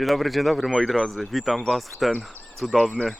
Dzień dobry, dzień dobry moi drodzy. Witam Was w ten cudowny,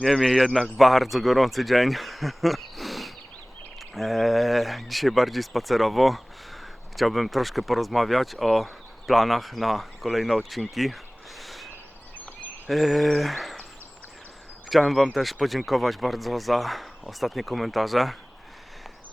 niemniej jednak bardzo gorący dzień. Eee, dzisiaj bardziej spacerowo. Chciałbym troszkę porozmawiać o planach na kolejne odcinki. Eee, chciałem Wam też podziękować bardzo za ostatnie komentarze.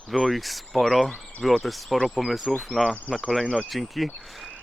Było ich sporo, było też sporo pomysłów na, na kolejne odcinki.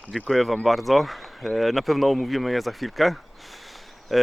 Dziękuję Wam bardzo. E, Na pewno omówimy je za chwilkę. E,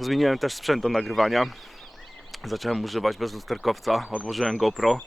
Zmieniłem też sprzęt do nagrywania. Zacząłem używać bezlusterkowca, odłożyłem GoPro.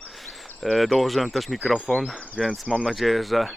E, Dołożyłem też mikrofon, więc mam nadzieję, że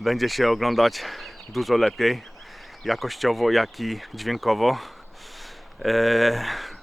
będzie się oglądać dużo lepiej, jakościowo, jak i dźwiękowo.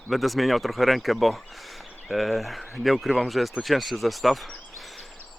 Będę zmieniał trochę rękę, bo nie ukrywam, że jest to cięższy zestaw.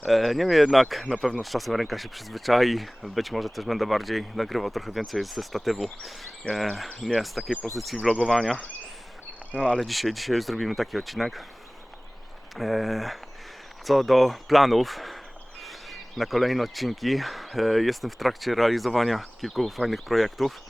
E, Niemniej jednak na pewno z czasem ręka się przyzwyczai. Być może też będę bardziej nagrywał trochę więcej ze statywu, e, nie z takiej pozycji vlogowania. No ale dzisiaj, dzisiaj już zrobimy taki odcinek. E, Co do planów na kolejne odcinki, jestem w trakcie realizowania kilku fajnych projektów.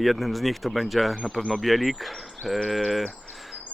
Jednym z nich to będzie na pewno Bielik.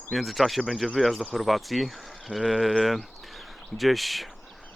W międzyczasie będzie wyjazd do Chorwacji. Gdzieś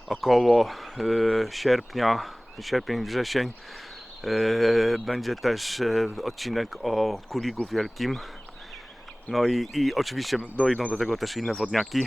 około y, sierpnia, sierpień, wrzesień y, będzie też y, odcinek o kuligu wielkim. No i, i oczywiście dojdą do tego też inne wodniaki,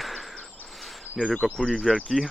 nie tylko kulik wielki.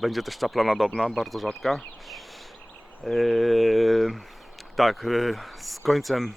Będzie też czapla nadobna, bardzo rzadka. Tak, z końcem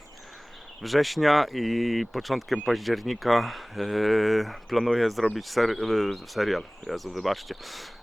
września i początkiem października yy, planuję zrobić ser, yy, serial, Jezu, wybaczcie,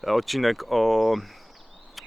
odcinek o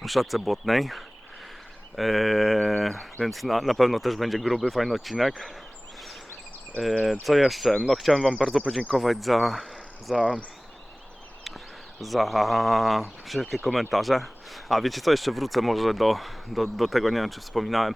szatce błotnej. Yy, więc na, na pewno też będzie gruby, fajny odcinek. Co jeszcze? No chciałem Wam bardzo podziękować za, za, za wszelkie komentarze. A wiecie co, jeszcze wrócę może do, do, do tego, nie wiem czy wspominałem.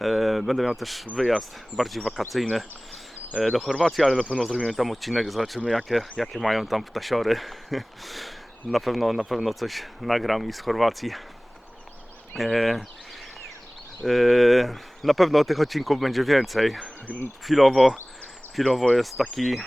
E, Będę miał też wyjazd bardziej wakacyjny e, do Chorwacji, ale na pewno zrobimy tam odcinek, zobaczymy jakie, jakie mają tam ptasiory. na, pewno, na pewno coś nagram i z Chorwacji. E, Na pewno tych odcinków będzie więcej. Chwilowo, chwilowo jest taki,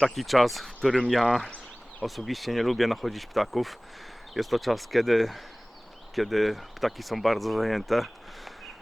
taki czas, w którym ja osobiście nie lubię nachodzić ptaków. Jest to czas, kiedy, kiedy ptaki są bardzo zajęte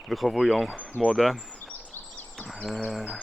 wychowują młode, e,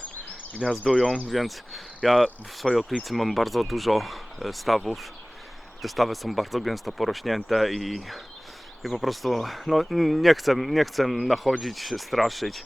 gniazdują, więc ja w swojej okolicy mam bardzo dużo e, stawów. Te stawy są bardzo gęsto porośnięte i, i po prostu no, nie, chcę, nie chcę nachodzić, straszyć.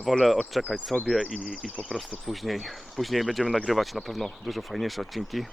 Wolę odczekać sobie i, i po prostu później, później będziemy nagrywać na pewno dużo fajniejsze odcinki.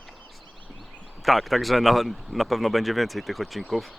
Tak, także na, na pewno będzie więcej tych odcinków.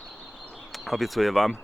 Obiecuję Wam.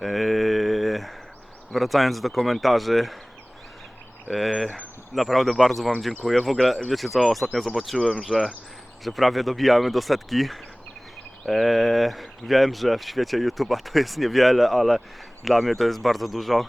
Yy, wracając do komentarzy, e, naprawdę bardzo Wam dziękuję. W ogóle wiecie co, ostatnio zobaczyłem, że, że prawie dobijamy do setki. E, wiem, że w świecie YouTube'a to jest niewiele, ale dla mnie to jest bardzo dużo.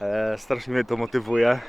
E, strasznie mnie to motywuje.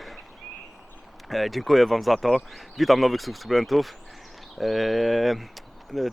Dziękuję Wam za to. Witam nowych subskrybentów.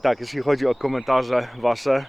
Tak, jeśli chodzi o komentarze Wasze,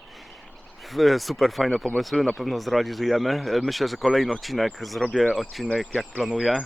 super fajne pomysły, na pewno zrealizujemy. E, Myślę, że kolejny odcinek zrobię odcinek jak planuję,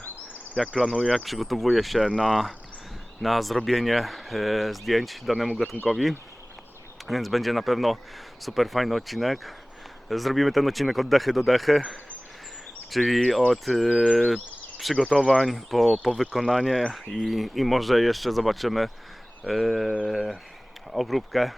jak planuję, jak przygotowuję się na, na zrobienie e, zdjęć danemu gatunkowi. Więc będzie na pewno super fajny odcinek. Zrobimy ten odcinek od dechy do dechy, czyli od e, przygotowań po, po wykonanie i, i może jeszcze zobaczymy e, obróbkę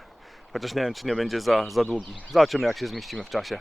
Chociaż nie wiem, czy nie będzie za, za długi. Zobaczymy, jak się zmieścimy w czasie.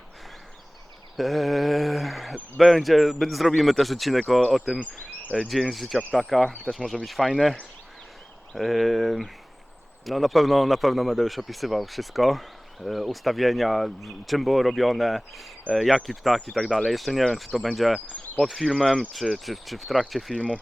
Eee, Będzie, zrobimy też odcinek o, o tym e, dzień z życia ptaka. Też może być fajny. Eee, No na pewno, na pewno będę już opisywał wszystko. E, Ustawienia, czym było robione, e, jaki ptak i tak dalej. Jeszcze nie wiem, czy to będzie pod filmem, czy, czy, czy w trakcie filmu.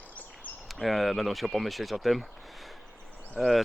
Będę musiał pomyśleć o tym.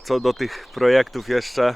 Co do tych projektów jeszcze,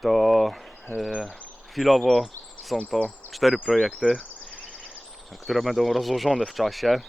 to e, chwilowo są to cztery projekty, które będą rozłożone w czasie,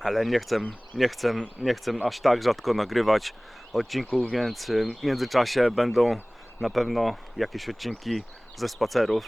ale nie chcę, nie chcę, nie chcę aż tak rzadko nagrywać odcinków, więc w międzyczasie będą na pewno jakieś odcinki ze spacerów.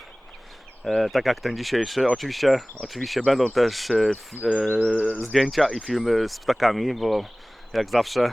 e, tak jak ten dzisiejszy. Oczywiście, oczywiście będą też f, e, zdjęcia i filmy z ptakami, bo jak zawsze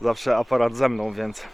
zawsze aparat ze mną, więc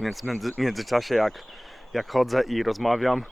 więc w między, w międzyczasie jak, jak chodzę i rozmawiam,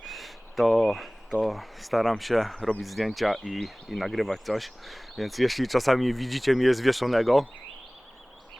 to, to staram się robić zdjęcia i, i nagrywać coś. Więc jeśli czasami widzicie mnie zwieszonego,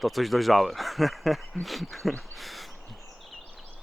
to coś dojrzałem.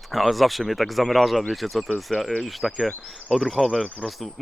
A zawsze mnie tak zamraża, wiecie co to jest już takie odruchowe, po prostu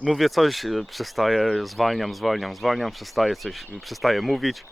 mówię coś, y, przestaję, zwalniam, zwalniam, zwalniam, przestaję coś, przestaję mówić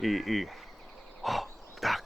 i, i o, tak,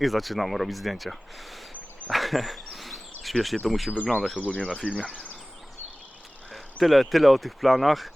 i zaczynam robić zdjęcia. Śmiesznie to musi wyglądać ogólnie na filmie. Tyle, tyle o tych planach.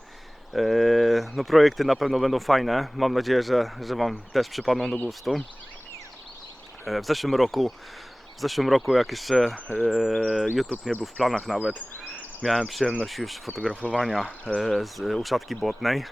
Eee, No projekty na pewno będą fajne. Mam nadzieję, że, że Wam też przypadną do gustu. E, W zeszłym roku, w zeszłym roku jak jeszcze e, YouTube nie był w planach nawet, miałem przyjemność już fotografowania e, z uszatki błotnej.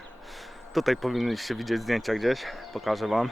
Tutaj powinniście widzieć zdjęcia gdzieś, pokażę Wam.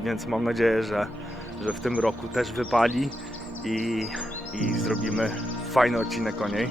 Więc mam nadzieję, że, że w tym roku też wypali i, i zrobimy fajny odcinek o niej.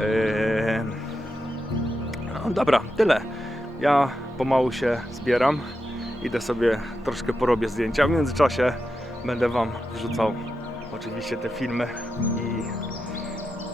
E, no dobra, tyle. Ja pomału się zbieram. Idę sobie troszkę porobię zdjęcia. W międzyczasie będę Wam wrzucał oczywiście te filmy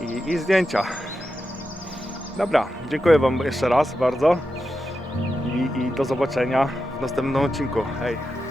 i, i, i zdjęcia. Dobra, dziękuję Wam jeszcze raz bardzo i, i do zobaczenia w następnym odcinku. Hej!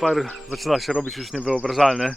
Far zaczyna się robić już niewyobrażalny.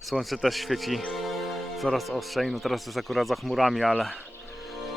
Słońce też świeci coraz ostrzej. No teraz jest akurat za chmurami, ale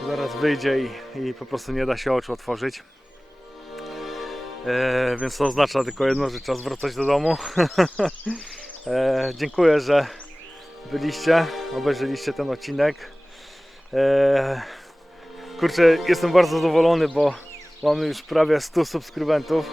zaraz wyjdzie i, i po prostu nie da się oczu otworzyć. E, więc to oznacza tylko jedno, że czas wracać do domu. e, dziękuję, że byliście, obejrzeliście ten odcinek. E, kurczę, jestem bardzo zadowolony, bo mamy już prawie 100 subskrybentów.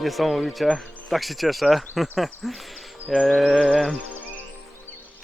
Niesamowicie, tak się cieszę. e,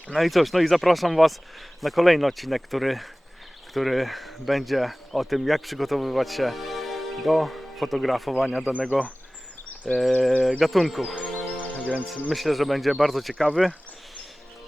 no i cóż, no i zapraszam Was na kolejny odcinek, który, który będzie o tym, jak przygotowywać się do fotografowania danego e, gatunku. Więc myślę, że będzie bardzo ciekawy.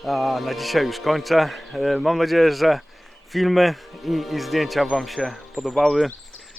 A na dzisiaj już kończę. E, mam nadzieję, że filmy i, i zdjęcia Wam się podobały.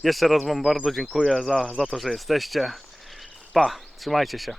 Jeszcze raz Wam bardzo dziękuję za, za to, że jesteście. Pa, trzymajcie się.